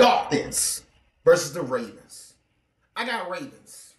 Dolphins versus the Ravens. I got Ravens.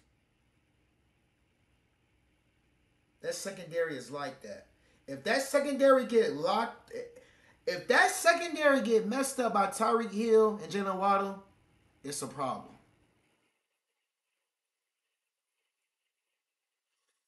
That secondary is like that. If that secondary get locked, if that secondary get messed up by Tyreek Hill and Jalen Waddle, it's a problem.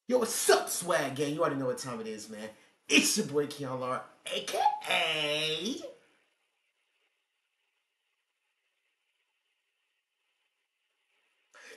Yo, what's up, swag gang? You already know what time it is, man. It's your boy Keon Lar, aka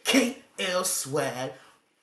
KL Swag.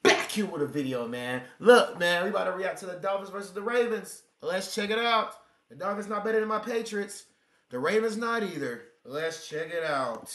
Back here with a video, man. Look, man, we about to react to the Dolphins versus the Ravens. Let's check it out. The Dolphins not better than my Patriots. The Ravens not either. Let's check it out.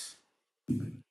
And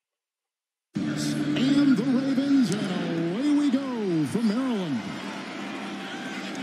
the Ravens, and away we go from Maryland.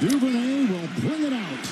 Duvernay will bring it out.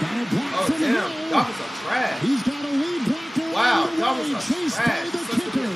Got a block Oh, from damn. Dolphins are trash. He's got a lead blocker. Wow, the Dolphins chased by the Such kicker.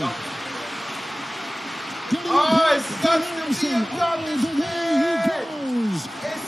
Oh, a block it from sucks to be a Dolphins All the he fan. goes. It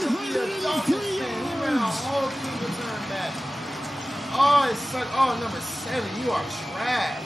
to be a Dolphins 103 fan. He ran a whole team return back. Oh, it sucks. Oh, number seven, you are trash.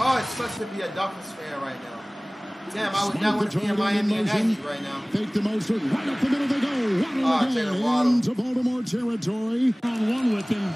Oh, it's sucks to be a Dolphins fan right now. Damn, I would not want the to be in Miami and. Aggie right now. Fake the motion. Right up the middle they go. Waddle Ah, again into Baltimore territory. On one with him.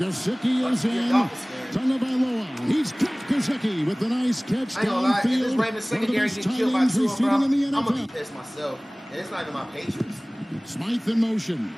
Gesicki is a in. Tagovailoa. He's got Gesicki with a nice catch I ain't gonna lie, downfield. One of the best get tight ends receiving in the I'm gonna be NFL. pissed myself. And it's not even my Patriots. Smythe in motion.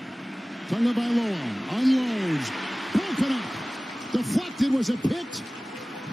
Tagovailoa unloads. Broken up. Deflected. Was it picked?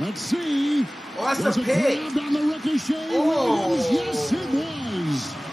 Let's see. Oh, that's was a pick. grabbed on the ricochet? Oh. Williams? Yes, it was.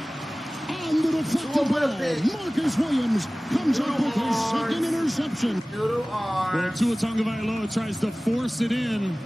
On the deflected Tua with a ball, pick. Marcus Williams comes up with his second interception. Noodle Well. Tua Tagovailoa tries to force it in.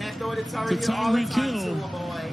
Can't throw it to Tyreek To Hill all the Tyreek time, Hill. Tua boy.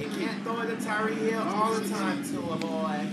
You can't throw it to Tyreek Hill all the time, Tua boy.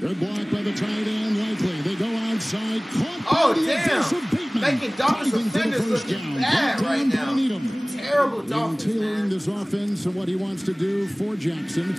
Good block by the tight end, likely. They go outside. Caught Oh, by the damn. Making Dolphins Diving for the defenders down. bad Brought right down now. Terrible Dolphins, tailoring this offense and what he wants to do for Jackson.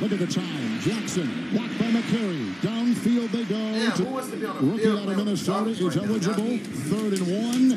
Look at the time. Jackson, blocked by McCary. Downfield they go. Damn, to who wants to be on the rookie field out of Minnesota is right eligible. Third and one.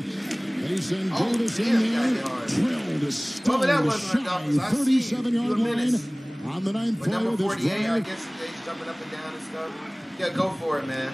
They send Oh, Davis damn, in there. Drilled a Well, stone but that to wasn't a shy. I see you. 37 You yard a menace. line. On the ninth play of this 48, I guess he's jumping up and down and stuff. Yeah, go for it, man.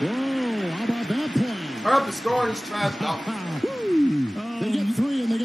Whoa, how about that play? Hurry up and score these trash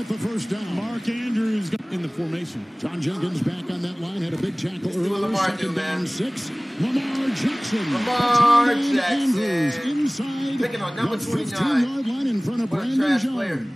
get three and they get the first down. Mark Andrews got in the formation. John Jenkins back on that line, had a big tackle earlier. Lamar Second do, down six. Lamar Jackson. Lamar Jackson. Andrews inside. Picking on number the 29. 15-yard line in front of What Brandon Jones. player.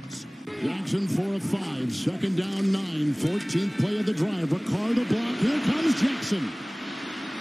Jackson four of five. Second down nine. 14th play of the drive. Ricard a block. Here comes Jackson.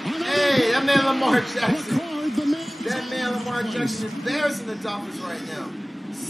Another Hey, that man Lamar Jackson. Ricard, the man. That man Lamar Jackson is embarrassing the Dolphins right now.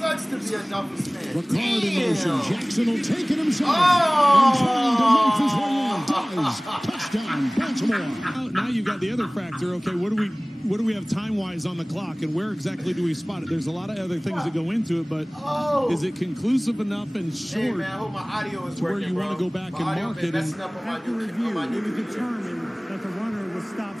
Sucks to be a Dolphins fan. Ricard in motion. Jackson will take it himself. Oh! And trying to loaf his way in. Does. Touchdown, Baltimore. Now, now you've got the other factor. Okay, what do we what do we have time wise on the clock, and where exactly do we spot it? There's a lot of other things that go into it, but Oh. is it conclusive enough and Hey short? man, I hope my audio is to where working, you bro. wanna go back my and audio mark it and- messing up on my After new, review, on my new we computer. determined that the runner was stopped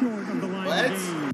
short of the line What? of game.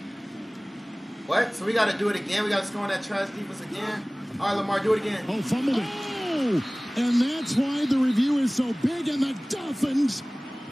What? So we got to do it again? We got to score on that trash defense again? All right, Lamar, do it again. Oh, fumbled it. Oh, and that's why the review is so big. And the Dolphins,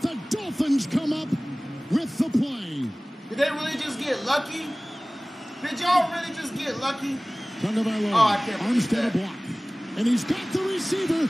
the Dolphins come up with the play. Did they really just get lucky? Did y'all really just get lucky? Tagovailoa, Oh, I can't believe Armstead a block, and he's got the receiver.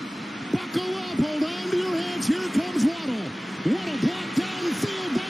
Buckle up, hold on to your hands. Here comes Waddle. What a block downfield by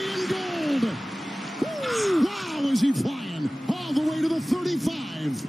Ingold. Wow, is he flying all the way to the 35.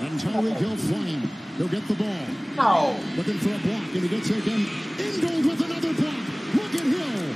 And Tyreek Hill flying. He'll get the ball. No. Looking for a block, and he gets it again. Ingold with another block. Look at Hill.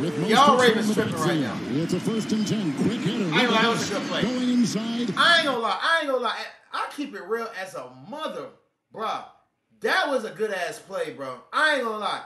With most Y'all Ravens tripping right now. It's a first and ten. Quick hitter. I ain't gonna lie, was a good play. Going inside. I ain't gonna lie. I ain't gonna lie. I keep it real as a mother, bruh. That was a good ass play, bro. I ain't gonna lie.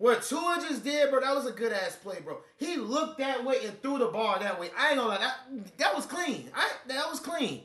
What Tua just did, bro, that was a good ass play, bro. He looked that way and threw the ball that way. I ain't gonna lie. That, that was clean. I, that was clean.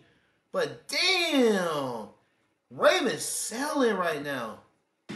But damn, Ravens selling right now.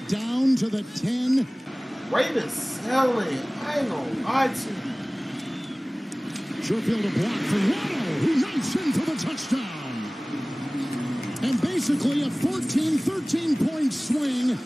Down to the 10. Ravens selling. I ain't gonna lie to you. Sherfield a block for Waddle, who knifes in for the touchdown. And basically a 14-13 point swing,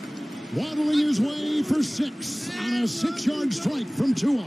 waddling his way for six on a six-yard strike from Tua.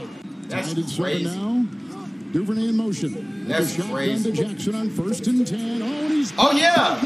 That's Tied at seven now. Duvernay in motion. That's shotgun crazy. to Jackson on first and ten. Oh, he's Oh, yeah.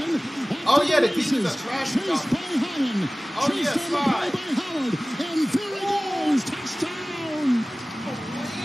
Oh, yeah, the the defense is trash Chased by Holland. Oh, Chased yeah, on the play by Howard. And there he goes. Touchdown.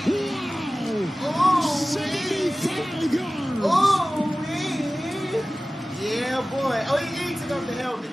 Wow. Oh, 75 yards. Oh, man. Yeah, boy. Oh, he, he took off the helmet.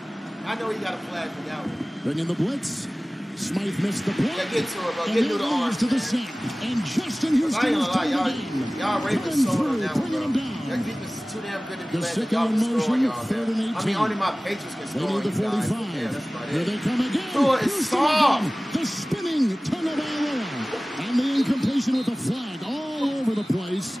I know he got a flag for that one. Bringing the blitz. Smythe missed the block. Yeah, get to it, bro. Get through the arms, to the sack. And Justin Houston is tied y'all, the y'all Ravens Coming sold on through, that one, bringing bro. him down. That defense is too damn good to be The sick y'all can score motion, on y'all, third and man. I mean, 18. only my Patriots can score need the you guys. 45. Yeah, that's about Here they come again. Tua is Houston soft. again. The spinning Tagovailoa. And the incompletion with a flag all over the place.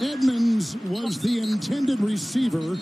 Edmonds was the intended receiver.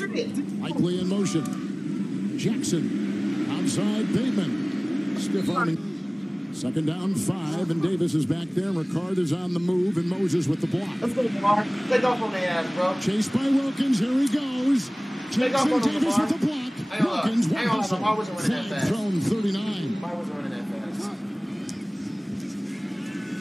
Likely in motion. Jackson. Outside Bateman. Stiff arming. Second down five, and Davis is back there. Ricard is on the move, and Moses with the block. Let's go, Lamar. Take off on their ass, bro. Chased by Wilkins. Here he goes. Take off Jackson Davis with the block. Wilkins one hustle. Lamar wasn't running that Flag thrown 39. Why wasn't running that fast?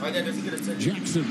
Right there, does he get a? Jackson.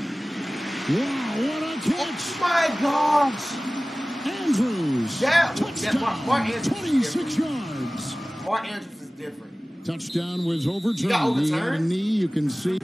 Wow, what a catch. Oh my gosh! Andrews. That Touchdown. Mark- Mark Andrews 26 yards. Mark Andrews is different. Touchdown was overturned. got He a overturned? knee. You can see.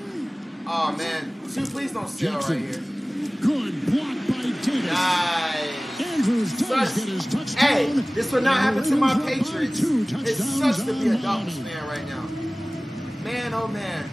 Oh man, Dude, please don't steal right Jackson. here. Good block by Davis. Nice. Andrews does Such- get his touchdown. Hey, this would not happen to my Ravens up by Patriots. It sucks to be a Dolphins fan right now. Man, oh man.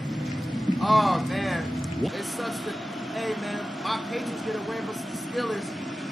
Oh man. It sucks to. Hey man, my Patriots get away versus the Steelers,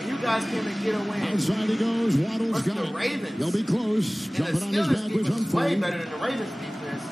you guys can't get a win. Outside he goes. Waddle's Versus got the Ravens. They'll be close. And Jumping on his back with is way Humphrey. better than the Ravens defense.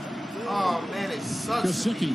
Oh man, it sucks a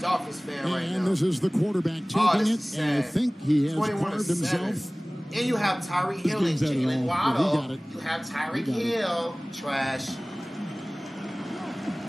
Dolphins fan right And this is the quarterback oh, taking Oh, it. And I think he has 21 carved himself. And you have Tyreek Hill and Jalen all. Yeah, he Waddle. got it. You have Tyreek got it. Hill. Trash.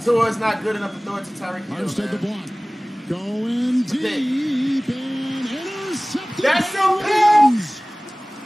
Tua's not good enough to throw it to Tyreek Hill. Armstead the block. Going deep and. That's by the pick! Williams.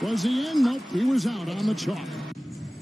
Was he in? Nope, he was out on the chalk.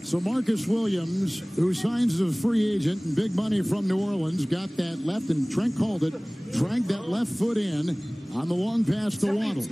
So Marcus Williams, who signs as a free agent and big money from New Orleans, got that left, and Trent called it, dragged that left foot in on the long pass to Waddle.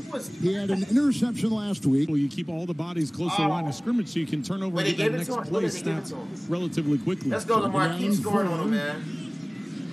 He had an interception last week. Well, you keep all the bodies close to the line of oh. scrimmage so you can turn over But and get gave that next play Look, they gave it snapped relatively quickly. Let's go, Lamar. Down Keep scoring on him, man.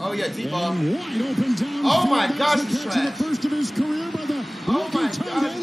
Oh, yeah, deep ball. And wide open down. Oh, my gosh, That's he's a catch in the first of his career by the Oh, rookie my gosh, trash.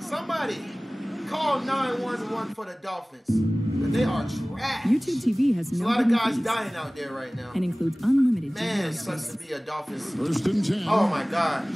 Somebody call 911 for the Dolphins. 'Cause They are trash. YouTube TV has There's a no lot of guys fees dying out there right now. and includes unlimited Man, it sucks to be a Dolphins. First and ten. Oh, my God.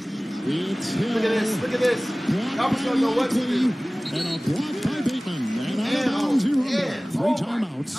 It's Look at this. Look at this. Blocked Dolphins don't know what to do. And a block by Bateman. And out of And, bounds, he oh, rubbed and, it. Three oh, timeouts.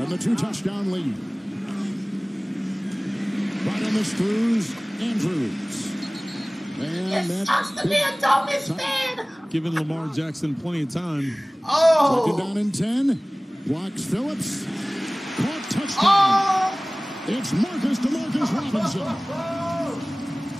And the two touchdown lead. The screws, Andrews. And It that sucks to be a. Giving Lamar Jackson plenty of time. second Oh. down and 10. Blocks Phillips. Caught touchdown. Oh. It's Marcus DeMarcus Robinson. Oh.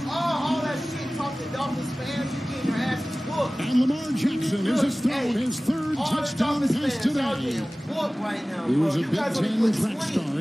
Oh, all that shit talking Dolphins fans, you getting your asses whooped. And Lamar Jackson is his thrown Hey, his third touchdown pass today. right now, He was a You Big Ten track star in on us.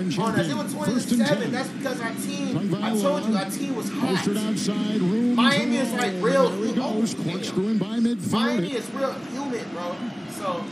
It champion. was First and 27. 10. That's because our team, I told you, our team was Posted hot. outside room. Miami is like real- There he goes. Corkscrewing by midfield. Miami is real humid, bro. So,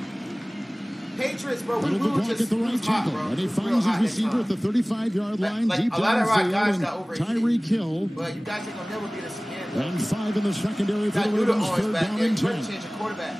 Patriots, bro, we, Out we were just at the right was hot, bro. And he We was real finds his receiver at the 35 yard line. Like, deep a lot of our guys and got overheated. Tyreek Hill. But you guys ain't gonna never beat us again. though. And five in the secondary for the Ravens. Third back down and 10. to change your quarterback.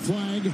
Flag.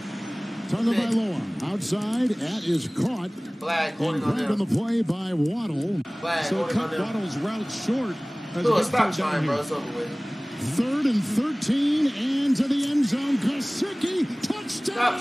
Tagovailoa outside. That is caught Flag and holding on on the play by Waddle. Flag So cut. Waddle's route short. as a stop trying, bro. It's over with. Third and 13 and to the end zone. Gesicki touchdown.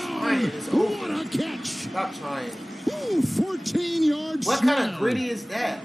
Stop trying. It's over. What a catch. Stop trying. Ooh, 14 yards. What kind of gritty is that?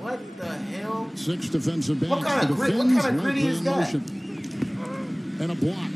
What the hell? Six defensive backs What kind of grit- what kind of gritty is that? motion. And a block.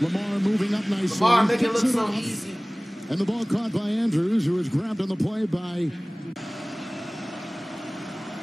Lamar moving up nicely. Lamar make it look so off. easy. And the ball caught by Andrews, who was grabbed on the play by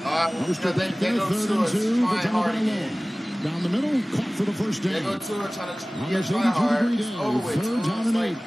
Uh, Mostert they, back they there, go third and it, two. Trying For hard Tagovailoa. again. Down the middle, caught for the first They go to it, trying to On yeah, try 82 hard. It's day, over with. third down and eight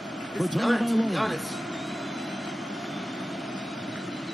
it's done, to be honest.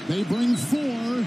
They bring four.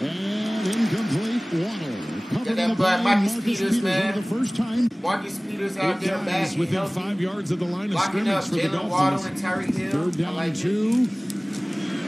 And incomplete Waddle. Covered that the black Marcus Marcus Peters, Peters man. the first time. Marcus Peters out there back within healthy. five yards of the line of up scrimmage for the Jalen Waddle Dolphins. and Tyreek Hill. Third I down like and it. two.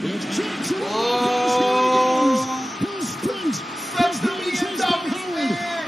It's Jackson. Oh! He'll sprint. Such He's the being Ian chased by Dobbins, Howard. man!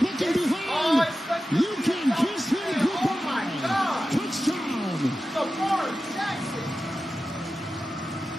Looking Oh, behind. it's such the You can kiss him goodbye. Oh my God! Touchdown.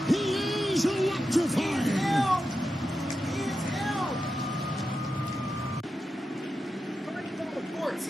He is electrifying. Hill! It's Hill!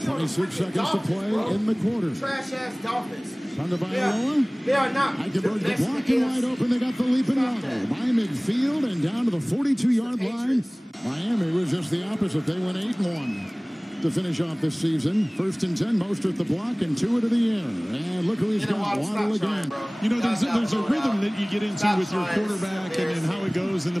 26 seconds to play in the quarter. Trash ass Dolphins. Thunder They are, Bailoa. they are not. Eichenberg the and wide open. They got the leap and waddle by midfield and down to the 42-yard line. Miami was just the opposite. They went 8 and 1 to finish off this season. First and 10, most at the block and two into the air. And look who he's You know, got. Waddle, Waddle stop trying, again. bro. You know, there's, Stop, there's a rhythm that you get into Stop with your trying. This is quarterback and, and how it goes in the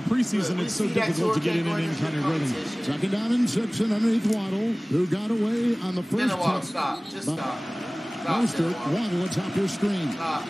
preseason. It's so difficult to get in any kind of rhythm. Second down and six and underneath Waddle, who got away on the Then first the Waddle, touch. stop. Just stop. Stop. Mostert, Then Waddle. Waddle atop your screen. Stop.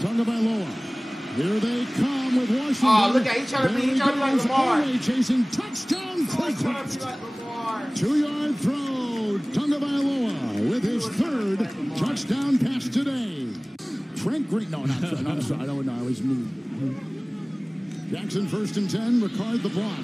Tagovailoa. Here they come with Washington. Oh, look at- he trying to be- he There oh, trying to be like Lamar. Chasing touchdown Oh, Two-yard throw. Tagovailoa with his third touchdown pass today. Trent Green. No, not Trent. I'm sorry. I don't know. I was me. Jackson first and ten. Ricard the block.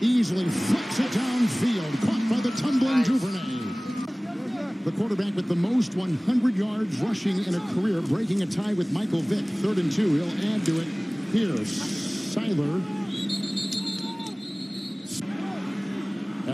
Easily flicks it downfield. Caught by the tumbling Nice. Duvernay. The quarterback with the most 100 yards rushing in a career, breaking a tie with Michael Vick. Third and two. He'll add to it here. Seiler.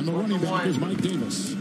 The running back is Mike Davis.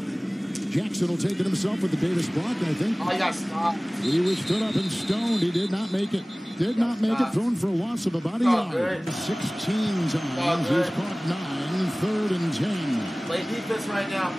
Jackson will take it himself with the Davis block, I think. Oh, you got to stop. He was stood up and stoned. He did not make it. Did not make it. Thrown for a loss of about a yard. good. 16 times. Oh, He's caught nine. Third and 10. Play defense right now.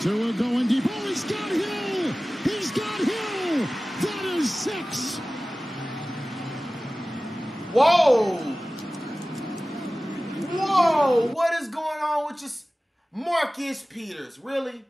Tua going deep. Oh, he's got Hill! He's got Hill! That is six! Whoa! Whoa! What is going on with just Marcus Peters? Really?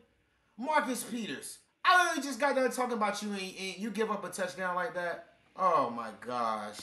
Marcus Peters. I literally just got done talking about you and, and you give up a touchdown like that. Oh my gosh.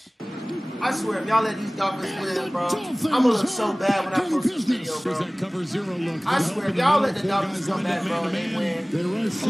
I swear, if y'all let these Dolphins win, bro, I'm gonna look so bad when I post this video, bro. that cover zero look. I swear, if y'all let the Dolphins come back, bro, and they win. They rush.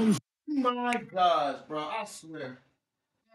Oh, My gosh, bro. I swear.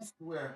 I swear.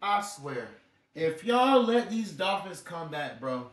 I swear. If y'all let these Dolphins come back, bro.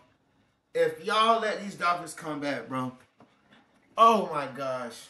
If y'all let these Dolphins come back, bro. Oh my gosh.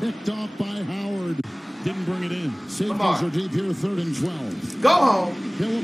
Picked off by Howard. Didn't bring it in. Safeties are deep here, third and 12. Go home.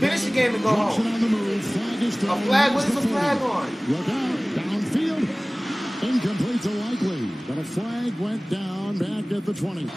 Finish the game and go home. on the move. Flag is A flag? What is the flag on? Look out. Downfield. Incomplete to Likely. But a flag went down back at the 20.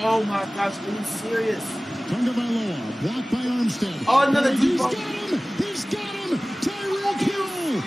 Oh my gosh, are you serious? Tagovailoa. Blocked by Armstead. Oh, another deep ball. got him. He's got him. Tyreek Hill. Serious?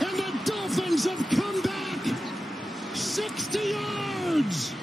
And the Dolphins have come back 60 yards.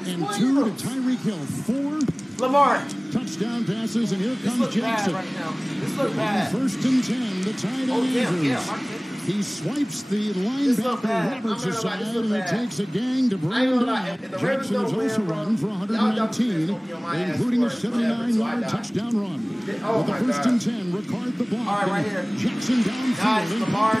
And two to Tyreek Hill. Four Lamar, touchdown passes, and here comes Jackson. right now. This look On bad. first and 10, the tight oh, end Oh, yeah, yeah. He swipes the linebacker Roberts aside, and it takes a gang to bring him down. if- if the Ravens Jackson has also run for 119, on including a for it, whatever, 79-yard so touchdown run. Oh With the first God. and 10, Ricard the block. All right, right here. Jackson downfield. Guys, Lamar, to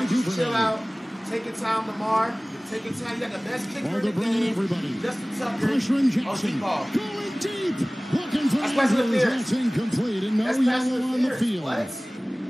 just Duvernay. chill out. Take your time, Lamar. Take your time. You got the best kicker While in the bringing game. everybody. Justin Tucker. Oh, Jackson. ball. Going deep. Looking for That's interference. That's incomplete. And no That's yellow on the field. What?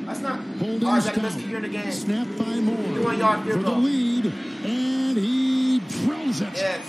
That's not. Holding All right, the best kicker in the game. Snap by Moore. 51-yard field for the lead. And he drills it. Yes.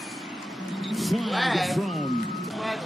Flag, Flag. thrown. Flag.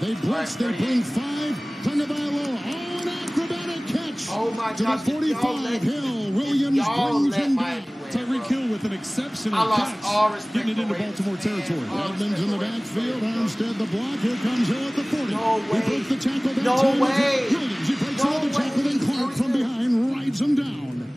They blitz. They 38. bring five. Oh, an acrobatic catch. Oh, my to gosh, the 45. Hill. Williams brings him down. Tyreek. Hill with an exceptional catch. Getting it into Baltimore territory. Edmonds in the backfield. Armstead the block. Here comes Hill at the 40. No He breaks the tackle. That No time. way. Williams. He breaks No another tackle. Then Clark from behind rides him down.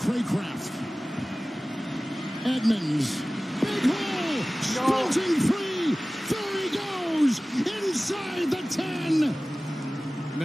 Craycraft. Edmonds. Big hole. Sprinting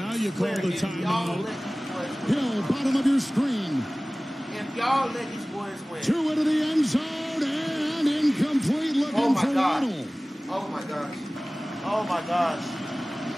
free. you call if timeout. let these boys win. Hill, bottom of your screen. If y'all let these boys win. Two into the end zone and incomplete looking Oh my for God. Waddle. Oh my gosh. Oh my gosh.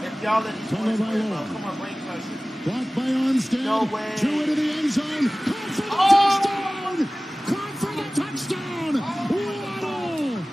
If y'all let these Turnover boys win, bro. Come on, bring pressure. Blocked by Armstead. No way. Two into the end zone. Caught for the Oh! touchdown. Caught for the touchdown. Waddle.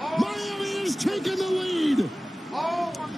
Oh, Miami has taken the lead. oh my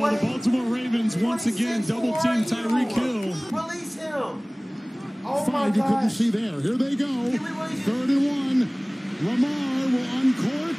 Well, the. Baltimore Ravens once again double team Tyreek Hill. Release him. Oh my Five you couldn't see there. Here they go. Give me what he- Third and one. Lamar will uncork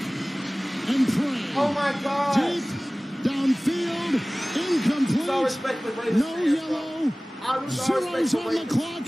and pray. Oh my God. Deep downfield. Incomplete. All respect for Ravens No yellow. I lose all respect Zeros on the clock.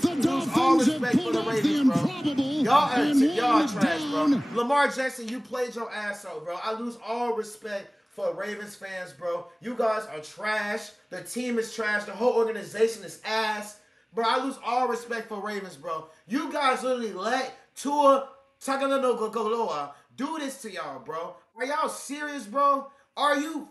The Dolphins have pulled off the improbable Y'all, and y'all won are it trash, bro. down. Lamar Jackson, you played your ass out, bro. I lose all respect for Ravens fans, bro. You guys are trash. The team is trash. The whole organization is ass. Bro, I lose all respect for Ravens, bro. You guys literally let Tua Tagovailoa do this to y'all, bro. Are y'all serious, bro? Are you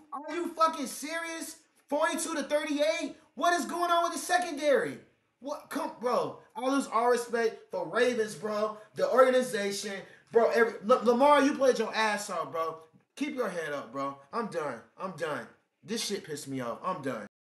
are you fucking serious? 42 to 38? What is going on with the secondary? What come bro? I lose all respect for Ravens, bro. The organization, bro. Every Lamar, you played your ass off, bro. Keep your head up, bro. I'm done. I'm done. This shit pissed me off. I'm done.